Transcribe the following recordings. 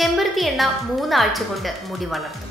ചെമ്പരത്തി എണ്ണ മൂന്നാഴ്ച കൊണ്ട് മുടി വളർത്തും.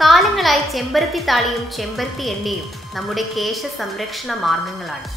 കാലങ്ങളായി ചെമ്പരത്തി താളിയും ചെമ്പരത്തി എണ്ണയും നമ്മുടെ കേശ സംരക്ഷണ മാർഗങ്ങളാണ്.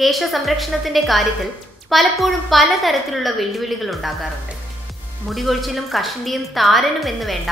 കേശ സംരക്ഷണത്തിന്റെ കാര്യത്തിൽ പലപ്പോഴും പലതരത്തിലുള്ള വെല്ലുവിളികൾ ഉണ്ടാകാറുണ്ട്. മുടികൊഴിച്ചിലും കഷിന്റെയും താരനും എന്ന് വേണ്ട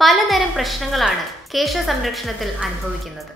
പലതരം പ്രശ്നങ്ങളാണ് കേശ സംരക്ഷണത്തിൽ അനുഭവിക്കുന്നത്.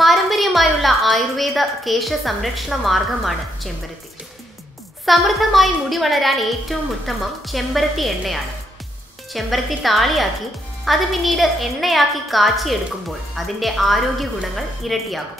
പാരമ്പര്യമായുള്ള ആയുർവേദ കേശ സംരക്ഷണ മാർഗമാണ് ചെമ്പരത്തി. സമൃദ്ധമായി മുടി വളരാൻ ഏറ്റവും ഉത്തമം ചെമ്പരത്തി എണ്ണയാണ്. ചെമ്പരത്തി താളിയാക്കി അത് പിന്നീട് എണ്ണയാക്കി കാച്ചിയെടുക്കുമ്പോൾ അതിന്റെ ആരോഗ്യ ഗുണങ്ങൾ ഇരട്ടിയാകും.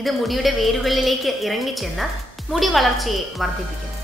ഇത് മുടിയുടെ വേരുകളിലേക്ക് ഇറങ്ങിച്ചെന്ന് മുടി വളർച്ചയെ വർദ്ധിപ്പിക്കുന്നു.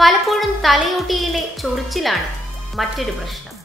പലപ്പോഴും തലയോട്ടിയിലെ ചൊറിച്ചിലാണ് മറ്റൊരു പ്രശ്നം.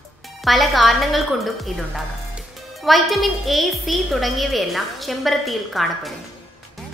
പല കാരണങ്ങൾ കൊണ്ടും ഇതുണ്ടാകാം. വൈറ്റമിൻ എ സി തുടങ്ങിയവയെല്ലാം ചെമ്പരത്തിയിൽ കാണപ്പെടുന്നു.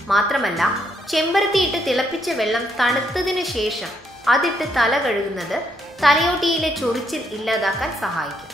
മാത്രമല്ല ചെമ്പരത്തിയിട്ട് തിളപ്പിച്ച വെള്ളം തണുത്തതിനു ശേഷം അതിട്ട് തല കഴുകുന്നത് തലയോട്ടിയിലെ ചൊറിച്ചിൽ ഇല്ലാതാക്കാൻ സഹായിക്കും.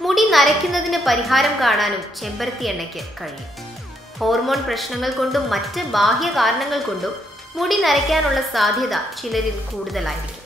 മുടി നരയ്ക്കുന്നതിന് പരിഹാരം കാണാനും ചെമ്പരത്തി എണ്ണയ്ക്ക് കഴിയും. ഹോർമോൺ പ്രശ്നങ്ങൾ കൊണ്ടും മറ്റ് ബാഹ്യ കാരണങ്ങൾ കൊണ്ടും മുടി നരയ്ക്കാനുള്ള സാധ്യത ചിലരിൽ കൂടുതലായിരിക്കും.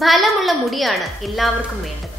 ഫലമുള്ള മുടിയാണ് എല്ലാവർക്കും വേണ്ടത്.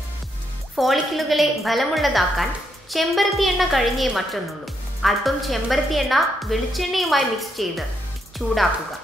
ഫോളിക്കിളുകളെ ഫലമുള്ളതാക്കാൻ ചെമ്പരത്തി എണ്ണ കഴിഞ്ഞേ മറ്റൊന്നുള്ളൂ. അല്പം ചെമ്പരത്തി എണ്ണ വെളിച്ചെണ്ണയുമായി മിക്സ് ചെയ്ത് ചൂടാക്കുക.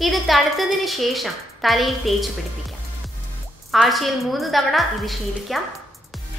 ഇത് തണുത്തതിന് ശേഷം തലയിൽ തേച്ച് പിടിപ്പിക്കാം. ആഴ്ചയിൽ മൂന്ന് തവണ ഇത് ശീലിക്കാം.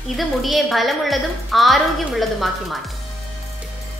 ഇത് മുടിയെ ഫലമുള്ളതും ആരോഗ്യമുള്ളതുമാക്കി മാറ്റും.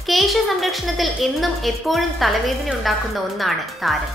കേശ സംരക്ഷണത്തിൽ എന്നും എപ്പോഴും തലവേദന ഉണ്ടാക്കുന്ന ഒന്നാണ് താരൻ.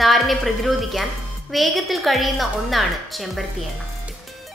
താരനെ പ്രതിരോധിക്കാൻ വേഗത്തിൽ കഴിയുന്ന ഒന്നാണ് ചെമ്പരത്തി എണ്ണ.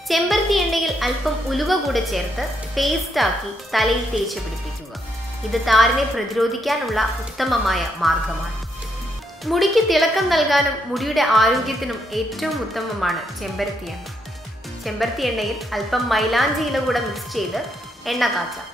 ചെമ്പരത്തി എണ്ണയിൽ അല്പം ഉലുവ കൂടെ ചേർത്ത് പേസ്റ്റാക്കി തലയിൽ തേച്ച് പിടിപ്പിക്കുക. ഇത് താരനെ പ്രതിരോധിക്കാനുള്ള ഉത്തമമായ മാർഗമാണ്. മുടിക്ക് തിളക്കം നൽകാനും മുടിയുടെ ആരോഗ്യത്തിനും ഏറ്റവും ഉത്തമമാണ് ചെമ്പരത്തി എണ്ണ. ചെമ്പരത്തി എണ്ണയിൽ അല്പം മൈലാഞ്ചി ഇല കൂടെ മിക്സ് ചെയ്ത് എണ്ണ കാച്ചാം.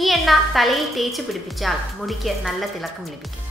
ഈ എണ്ണ തലയിൽ തേച്ച് പിടിപ്പിച്ചാൽ മുടിക്ക് നല്ല തിളക്കം ലഭിക്കും.